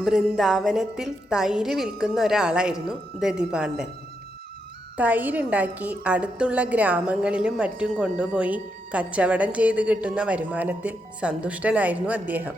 വൃന്ദാവനത്തിൽ തൈര് വിൽക്കുന്ന ഒരാളായിരുന്നു ദതിപാണ്ഡൻ. തൈരുണ്ടാക്കി അടുത്തുള്ള ഗ്രാമങ്ങളിലും മറ്റും കൊണ്ടുപോയി കച്ചവടം ചെയ്ത് കിട്ടുന്ന വരുമാനത്തിൽ സന്തുഷ്ടനായിരുന്നു അദ്ദേഹം.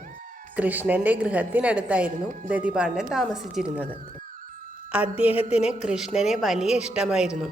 കൃഷ്ണന്റെ ഗൃഹത്തിനടുത്തായിരുന്നു ദതിപാണ്ഡൻ താമസിച്ചിരുന്നത്. അദ്ദേഹത്തിന് കൃഷ്ണനെ വലിയ ഇഷ്ടമായിരുന്നു.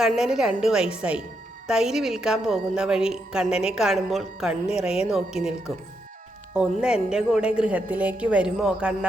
കണ്ണന് രണ്ട് വയസ്സായി. തൈര് വിൽക്കാൻ പോകുന്ന വഴി കണ്ണനെ കാണുമ്പോൾ കണ്ണിറയെ നോക്കി നിൽക്കും. ഒന്ന് എന്റെ കൂടെ ഗൃഹത്തിലേക്ക് വരുമോ കണ്ണ?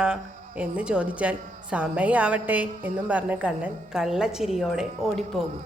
എന്ന് ചോദിച്ചാൽ സമയാവട്ടെ എന്നും പറഞ്ഞ കണ്ണൻ കള്ളച്ചിരിയോടെ ഓടിപ്പോകും.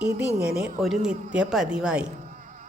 ഇതിങ്ങനെ ഒരു നിത്യ പതിവായി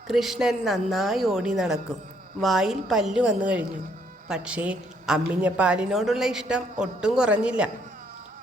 കൃഷ്ണൻ നന്നായി ഓടി നടക്കും. വായിൽ പല്ല് വന്നു കഴിഞ്ഞു. പക്ഷേ അമ്മിഞ്ഞപ്പാലിനോടുള്ള ഇഷ്ടം ഒട്ടും കുറഞ്ഞില്ല.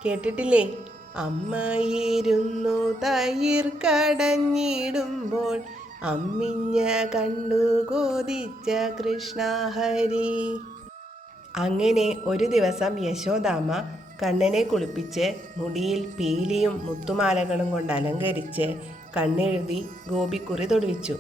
കേട്ടിട്ടില്ലേ? അമ്മയിരുന്നു തൈർ കടഞ്ഞിടുമ്പോൾ അമ്മിഞ്ഞ കണ്ടു കൊതിച്ച കൃഷ്ണഹരി അങ്ങനെ ഒരു ദിവസം യശോദാമ്മ കണ്ണനെ കുളിപ്പിച്ച് മുടിയിൽ പീലിയും മുത്തുമാലകളും കൊണ്ട് അലങ്കരിച്ച് കണ്ണെഴുതി ഗോപിക്കുറി തൊടുവിച്ചു.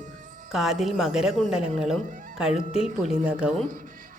കാതിൽ മകരകുണ്ടലങ്ങളും കഴുത്തിൽ പുലിനകവും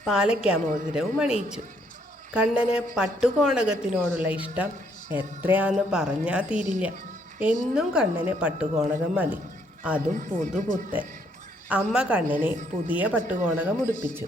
പാലയ്ക്കാമോതിരവും അണിയിച്ചു. കണ്ണന് പട്ടുകോണകത്തിനോടുള്ള ഇഷ്ടം എത്രയാന്ന് പറഞ്ഞാൽ തീരില്ല. എന്നും കണ്ണന് പട്ടുകോണകം മതി. അതും പുതുപുത്തൻ. അമ്മ കണ്ണനെ പുതിയ പട്ടുകോണകം ഉടുപ്പിച്ചു.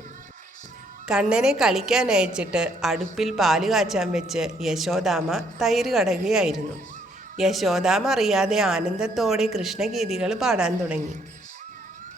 കണ്ണനെ കളിക്കാൻ അയച്ചിട്ട് അടുപ്പിൽ പാൽ കാച്ചാൻ വെച്ച് യശോദാമ തൈര് കടകുകയായിരുന്നു യശോദാമ അറിയാതെ ആനന്ദത്തോടെ കൃഷ്ണഗീതികൾ പാടാൻ തുടങ്ങി.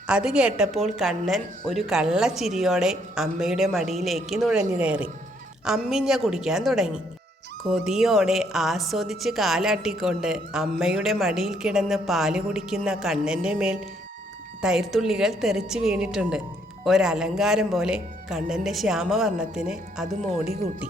അത് കേട്ടപ്പോൾ കണ്ണൻ ഒരു കള്ളച്ചിരിയോടെ അമ്മയുടെ മടിയിലേക്ക് നുഴഞ്ഞു കയറി. അമ്മിഞ്ഞ കുടിക്കാൻ തുടങ്ങി. കൊതിയോടെ ആസ്വദിച്ച് കാലാട്ടിക്കൊണ്ട് അമ്മയുടെ മടിയിൽ കിടന്ന് പാൽ കുടിക്കുന്ന കണ്ണന്റെ മേൽ തൈർത്തുള്ളികൾ തെറിച്ചു വീണിട്ടുണ്ട്. ഒരലങ്കാരം പോലെ കണ്ണന്റെ ശ്യാമവർണത്തിന് അത് മോടി കൂട്ടി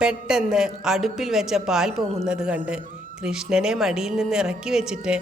പെട്ടെന്ന് അടുപ്പിൽ വെച്ച പാൽ പൊങ്ങുന്നത് കണ്ട് കൃഷ്ണനെ മടിയിൽ നിന്ന് ഇറക്കി വെച്ചിട്ട്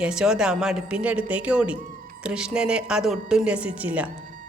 യശോദാമ്മ അടുപ്പിന്റെ അടുത്തേക്ക് ഓടി. കൃഷ്ണന് അതൊട്ടും രസിച്ചില്ല.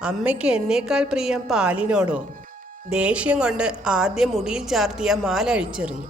അമ്മയ്ക്ക് എന്നേക്കാൾ പ്രിയം പാലിനോടോ? ദേഷ്യം കൊണ്ട് ആദ്യം മുടിയിൽ ചാർത്തിയ മാല അഴിച്ചെറിഞ്ഞു.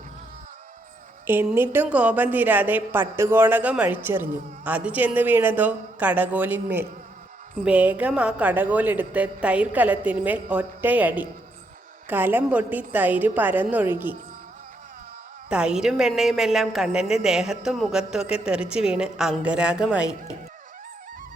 എന്നിട്ടും കോപം തീരാതെ പട്ടുകോണകം അഴിച്ചെറിഞ്ഞു. അത് ചെന്ന് വീണതോ കടകോലിന്മേൽ വേഗം ആ കടകോലെടുത്ത് തൈർ കലത്തിന്മേൽ ഒറ്റയടി. കലം പൊട്ടി തൈര് പരന്നൊഴുകി. തൈരും വെണ്ണയുമെല്ലാം കണ്ണന്റെ ദേഹത്തും മുഖത്തും ഒക്കെ തെറിച്ച് വീണ് അങ്കരാഗമായി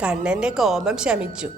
കണ്ണന്റെ കോപം ശമിച്ചു.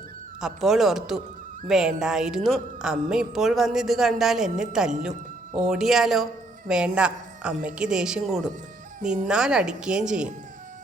അപ്പോൾ ഓർത്തു വേണ്ടായിരുന്നു. അമ്മ ഇപ്പോൾ വന്ന് ഇത് കണ്ടാൽ എന്നെ തല്ലും. ഓടിയാലോ? വേണ്ട. അമ്മയ്ക്ക് ദേഷ്യം കൂടും. നിന്നാൽ അടിക്കുകയും ചെയ്യും.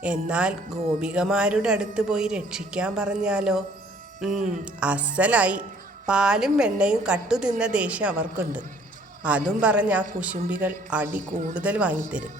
എന്നാൽ ഗോപികമാരുടെ അടുത്ത് പോയി രക്ഷിക്കാൻ പറഞ്ഞാലോ? അസലായി. പാലും വെണ്ണയും കട്ടു തിന്ന ദേഷ്യം അവർക്കുണ്ട്. അതും പറഞ്ഞ് ആ കുശുംബികൾ അടി കൂടുതൽ വാങ്ങിത്തരും.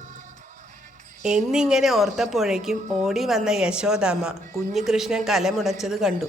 എന്നിങ്ങനെ ഓർത്തപ്പോഴേക്കും ഓടി വന്ന യശോദാമ്മ കുഞ്ഞുകൃഷ്ണൻ കലമുടച്ചത് കണ്ടു.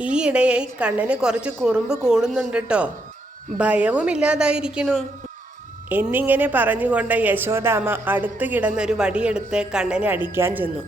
ഈയിടെയായി കണ്ണന് കുറച്ച് കുറുമ്പ് കൂടുന്നുണ്ട് കേട്ടോ ഭയവും ഇല്ലാതായിരിക്കണു എന്നിങ്ങനെ പറഞ്ഞുകൊണ്ട് യശോദാമ്മ അടുത്ത് കിടന്നൊരു വടിയെടുത്ത് കണ്ണനെ അടിക്കാൻ ചെന്നു.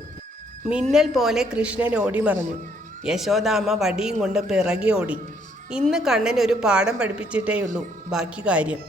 മിന്നൽ പോലെ കൃഷ്ണൻ ഓടി മറഞ്ഞു. യശോദാമ്മ വടിയും കൊണ്ട് പിറകെ ഓടി. ഇന്ന് കണ്ണൻ ഒരു പാഠം പഠിപ്പിച്ചിട്ടേയുള്ളൂ ബാക്കി കാര്യം.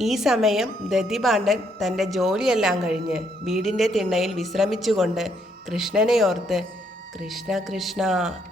ഈ സമയം ദതിപാണ്ഡൻ തന്റെ ജോലിയെല്ലാം കഴിഞ്ഞ് വീടിന്റെ തിണ്ണയിൽ വിശ്രമിച്ചുകൊണ്ട് കൃഷ്ണനെ ഓർത്ത് കൃഷ്ണ കൃഷ്ണ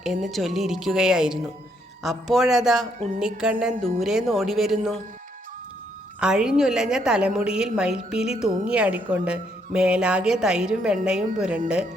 എന്ന് ചൊല്ലിയിരിക്കുകയായിരുന്നു. അപ്പോഴതാ ഉണ്ണിക്കണ്ണൻ ദൂരേന്ന് ഓടി വരുന്നു. അഴിഞ്ഞുലഞ്ഞ തലമുടിയിൽ മയിൽപ്പീലി തൂങ്ങിയാടിക്കൊണ്ട് മേലാകെ തൈരും വെണ്ണയും പുരണ്ട്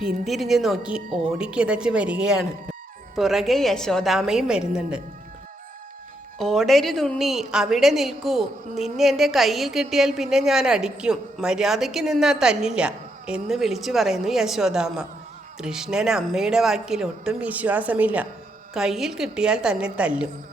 പിന്തിരിഞ്ഞു നോക്കി ഓടിക്കിതച്ച് വരികയാണ്. പുറകെ യശോദാമയും വരുന്നുണ്ട്. ഓടരുതുണ്ണി അവിടെ നിൽക്കൂ. നിന്നെ എന്റെ കയ്യിൽ കിട്ടിയാൽ പിന്നെ ഞാൻ അടിക്കും. മര്യാദയ്ക്ക് നിന്നാ തല്ലില്ല എന്ന് വിളിച്ചു പറയുന്നു യശോദാമ്മ കൃഷ്ണൻ അമ്മയുടെ വാക്കിൽ ഒട്ടും വിശ്വാസമില്ല. കയ്യിൽ കിട്ടിയാൽ തന്നെ തല്ലും.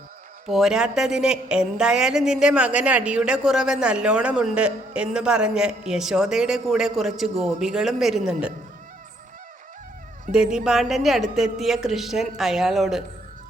പോരാത്തതിന് എന്തായാലും നിന്റെ മകൻ അടിയുടെ കുറവ് നല്ലോണമുണ്ട് എന്ന് പറഞ്ഞ് യശോദയുടെ കൂടെ കുറച്ച് ഗോപികളും വരുന്നുണ്ട്. ദതിപാണ്ഡന്റെ അടുത്തെത്തിയ കൃഷ്ണൻ അയാളോട്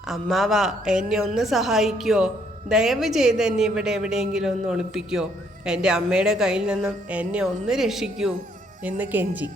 അമ്മാവ എന്നെ ഒന്ന് സഹായിക്കുവോ ദയവ് ചെയ്ത് എന്നെ ഇവിടെ എവിടെയെങ്കിലും ഒന്ന് ഒളിപ്പിക്കുവോ എന്റെ അമ്മയുടെ കയ്യിൽ നിന്നും എന്നെ ഒന്ന് രക്ഷിക്കൂ എന്ന് കെഞ്ചി.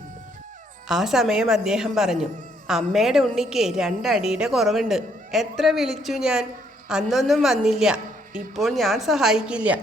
ആ സമയം അദ്ദേഹം പറഞ്ഞു അമ്മയുടെ ഉണ്ണിക്ക് രണ്ടടിയുടെ കുറവുണ്ട്. എത്ര വിളിച്ചു ഞാൻ? അന്നൊന്നും വന്നില്ല. ഇപ്പോൾ ഞാൻ സഹായിക്കില്ല.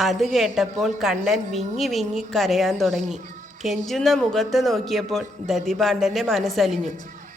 അത് കേട്ടപ്പോൾ കണ്ണൻ വിങ്ങി വിങ്ങി കരയാൻ തുടങ്ങി. കെഞ്ചുന്ന മുഖത്ത് നോക്കിയപ്പോൾ ദതിപാണ്ഡന്റെ മനസ്സലിഞ്ഞു.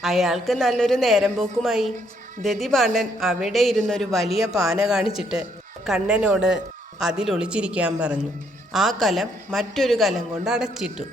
അയാൾക്ക് നല്ലൊരു നേരം പോക്കുമായി ദതിപാണ്ഡൻ അവിടെ ഇരുന്നൊരു വലിയ പാന കാണിച്ചിട്ട് കണ്ണനോട് അതിലൊളിച്ചിരിക്കാൻ പറഞ്ഞു. ആ കലം മറ്റൊരു കലം കൊണ്ട് അടച്ചിട്ടു.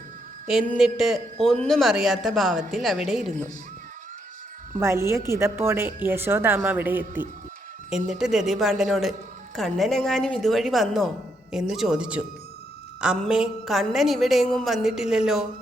എന്നിട്ട് ഒന്നും അറിയാത്ത ഭാവത്തിൽ അവിടെ ഇരുന്നു. വലിയ കിതപ്പോടെ യശോദാമ്മ അവിടെ എത്തി. എന്നിട്ട് ദതിപാണ്ഡനോട് കണ്ണനെങ്ങാനും ഇതുവഴി വന്നോ? എന്ന് ചോദിച്ചു. അമ്മേ കണ്ണൻ ഇവിടെയെങ്ങും വന്നിട്ടില്ലല്ലോ.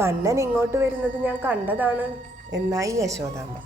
കണ്ണൻ ഇങ്ങോട്ട് വരുന്നത് ഞാൻ കണ്ടതാണ് എന്നായി യശോദാമ്മ.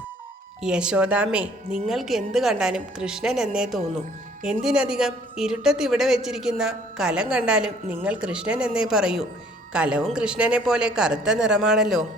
യശോദാമ്മേ നിങ്ങൾക്ക് എന്ത് കണ്ടാലും കൃഷ്ണൻ എന്നേ തോന്നൂ. എന്തിനധികം ഇരുട്ടത്ത് ഇവിടെ വെച്ചിരിക്കുന്ന കലം കണ്ടാലും നിങ്ങൾ കൃഷ്ണൻ എന്നേ പറയൂ. കലവും കൃഷ്ണനെ പോലെ കറുത്ത നിറമാണല്ലോ.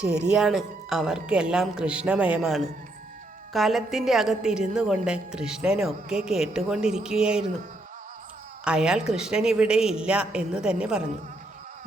ശരിയാണ് അവർക്കെല്ലാം കൃഷ്ണമയമാണ്. കലത്തിന്റെ അകത്തിരുന്നു കൊണ്ട് കൃഷ്ണനൊക്കെ കേട്ടുകൊണ്ടിരിക്കുകയായിരുന്നു. അയാൾ കൃഷ്ണൻ ഇവിടെ ഇല്ല എന്ന് തന്നെ പറഞ്ഞു.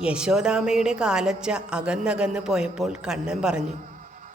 യശോദാമയുടെ കാലച്ച അകന്നകന്ന് പോയപ്പോൾ കണ്ണൻ പറഞ്ഞു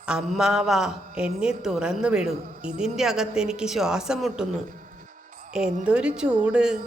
അമ്മാവാ എന്നെ തുറന്നു വിടൂ ഇതിന്റെ അകത്തെനിക്ക് ശ്വാസം മുട്ടുന്നു. എന്തൊരു ചൂട്.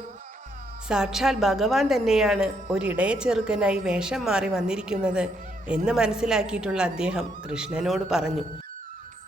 സാക്ഷാൽ ഭഗവാൻ തന്നെയാണ് ഒരിടയ ചെറുക്കനായി വേഷം മാറി വന്നിരിക്കുന്നത് എന്ന് മനസ്സിലാക്കിയിട്ടുള്ള അദ്ദേഹം കൃഷ്ണനോട് പറഞ്ഞു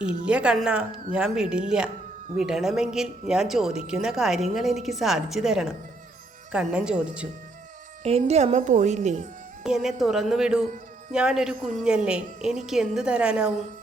ഇല്ല കണ്ണ ഞാൻ വിടില്ല. വിടണമെങ്കിൽ ഞാൻ ചോദിക്കുന്ന കാര്യങ്ങൾ എനിക്ക് സാധിച്ചു തരണം. കണ്ണൻ ചോദിച്ചു എന്റെ അമ്മ പോയില്ലേ? എന്നെ തുറന്നു വിടൂ. ഞാനൊരു കുഞ്ഞല്ലേ. എനിക്ക് എന്തു തരാനാവും?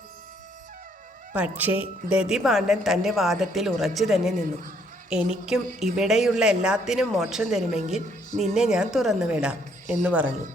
പക്ഷേ ദതി പാണ്ഡൻ തന്റെ വാദത്തിൽ ഉറച്ചു തന്നെ നിന്നു. എനിക്കും ഇവിടെയുള്ള എല്ലാത്തിനും മോക്ഷം തരുമെങ്കിൽ നിന്നെ ഞാൻ തുറന്നു വിടാം എന്ന് പറഞ്ഞു.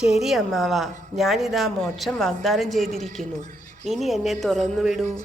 ശരി അമ്മാവ ഞാനിതാ മോക്ഷം വാഗ്ദാനം ചെയ്തിരിക്കുന്നു. ഇനി എന്നെ തുറന്നു വിടൂ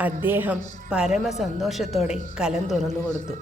അദ്ദേഹം പരമസന്തോഷത്തോടെ കലം തുറന്നു കൊടുത്തു.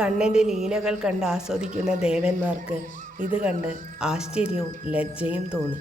കണ്ണന്റെ ലീലകൾ കണ്ട് ആസ്വദിക്കുന്ന ദേവന്മാർക്ക് ഇത് കണ്ട് ആശ്ചര്യവും ലജ്ജയും തോന്നി.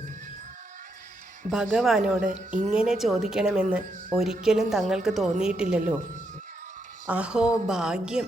ഭഗവാനോട് ഇങ്ങനെ ചോദിക്കണമെന്ന് ഒരിക്കലും തങ്ങൾക്ക് തോന്നിയിട്ടില്ലല്ലോ. അഹോ ഭാഗ്യം.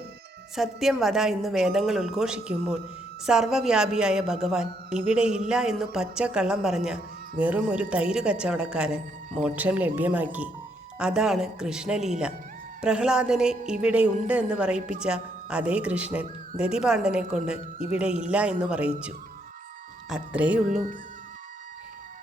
സത്യം വധ എന്ന് വേദങ്ങൾ ഉദ്ഘോഷിക്കുമ്പോൾ സർവവ്യാപിയായ ഭഗവാൻ ഇവിടെ ഇല്ല എന്ന് പച്ചക്കള്ളം പറഞ്ഞ വെറും ഒരു തൈര് കച്ചവടക്കാരൻ മോക്ഷം ലഭ്യമാക്കി. അതാണ് കൃഷ്ണലീല. പ്രഹ്ലാദനെ ഇവിടെ ഉണ്ട് എന്ന് പറയിപ്പിച്ച അതേ കൃഷ്ണൻ ദതിപാണ്ഡനെ കൊണ്ട് ഇവിടെ ഇല്ല എന്ന് പറയിച്ചു. അത്രേയുള്ളൂ.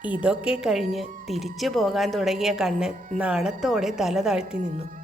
ഇതൊക്കെ കഴിഞ്ഞ് തിരിച്ചു പോകാൻ തുടങ്ങിയ കണ്ണൻ നാണത്തോടെ തല താഴ്ത്തി നിന്നു.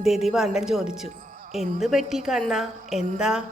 ദതിപാണ്ഡൻ ചോദിച്ചു എന്ത് പറ്റി കണ്ണ? എന്താ?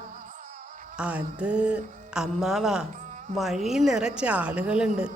അത് അമ്മാവാ വഴിയിൽ നിറച്ച ആളുകളുണ്ട്.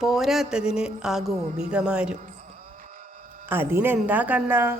പോരാത്തതിന് ആ ഗോപികമാരും. അതിനെന്താ കണ്ണ?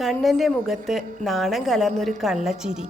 കണ്ണന്റെ മുഖത്ത് നാണം കലർന്നൊരു കള്ളച്ചിരി.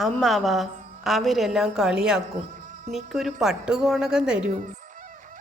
അമ്മാവാ അവരെല്ലാം കളിയാക്കും. നിക്കൊരു പട്ടുകോണകം തരൂ.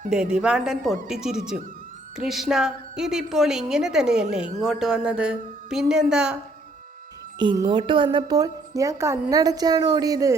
ദതിവാണ്ടൻ പൊട്ടിച്ചിരിച്ചു. കൃഷ്ണ ഇതിപ്പോൾ ഇങ്ങനെ തന്നെയല്ലേ ഇങ്ങോട്ട് വന്നത്? പിന്നെന്താ? ഇങ്ങോട്ട് വന്നപ്പോൾ ഞാൻ കണ്ണടച്ചാണ് ഓടിയത്.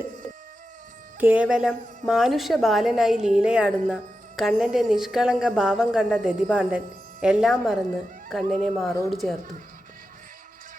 കേവലം മാനുഷ്യ ബാലനായി ലീലയാടുന്ന കണ്ണന്റെ നിഷ്കളങ്ക ഭാവം കണ്ട ദതിപാണ്ഡൻ എല്ലാം മറന്ന് കണ്ണനെ മാറോട് ചേർത്തു.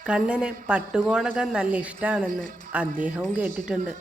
കണ്ണന് പട്ടുകോണകം നല്ല ഇഷ്ടമാണെന്ന് അദ്ദേഹവും കേട്ടിട്ടുണ്ട്.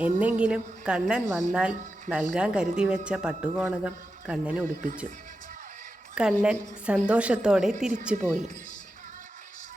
എന്നെങ്കിലും കണ്ണൻ വന്നാൽ നൽകാൻ കരുതി വെച്ച പട്ടുകോണകം കണ്ണനെ ഉടുപ്പിച്ചു. കണ്ണൻ സന്തോഷത്തോടെ തിരിച്ചുപോയി.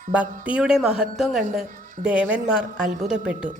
ഭക്തിയുടെ മഹത്വം കണ്ട് ദേവന്മാർ അത്ഭുതപ്പെട്ടു.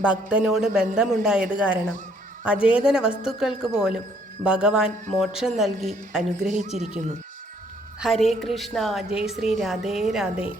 ഭക്തനോട് ബന്ധമുണ്ടായത് കാരണം അചേതന വസ്തുക്കൾക്ക് പോലും ഭഗവാൻ മോക്ഷം നൽകി അനുഗ്രഹിച്ചിരിക്കുന്നു. ഹരേ കൃഷ്ണ ജയ് ശ്രീ രാധേ രാധേ.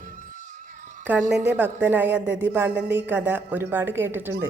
കണ്ണന്റെ ഭക്തനായ ദതിപാണ്ഡന്റെ ഈ കഥ ഒരുപാട് കേട്ടിട്ടുണ്ട്.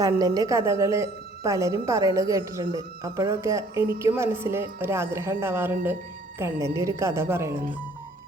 കണ്ണന്റെ കഥകൾ പലരും പറയണത് കേട്ടിട്ടുണ്ട്. അപ്പോഴൊക്കെ എനിക്കും മനസ്സിൽ ഒരാഗ്രഹം ഉണ്ടാവാറുണ്ട്. കണ്ണന്റെ ഒരു കഥ പറയണമെന്ന്.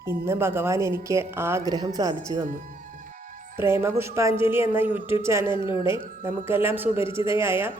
ഇന്ന് ഭഗവാൻ എനിക്ക് ആഗ്രഹം സാധിച്ചു തന്നു. പ്രേമപുഷ്പാഞ്ജലി എന്ന യൂട്യൂബ് ചാനലിലൂടെ നമുക്കെല്ലാം സുപരിചിതയായ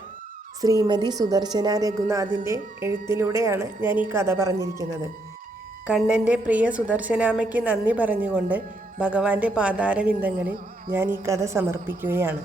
ശ്രീമതി സുദർശന രഘുനാഥിന്റെ എഴുത്തിലൂടെയാണ് ഞാൻ ഈ കഥ പറഞ്ഞിരിക്കുന്നത്. കണ്ണന്റെ പ്രിയ സുദർശനാമയ്ക്ക് നന്ദി പറഞ്ഞുകൊണ്ട് ഭഗവാന്റെ പാതാരവിന്ദങ്ങളിൽ ഞാൻ ഈ കഥ സമർപ്പിക്കുകയാണ്.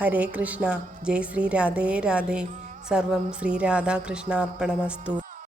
ഹരേ കൃഷ്ണ ജയ് ശ്രീ രാധേ രാധേ. സർവം ശ്രീ രാധാകൃഷ്ണാർപ്പണമസ്തു.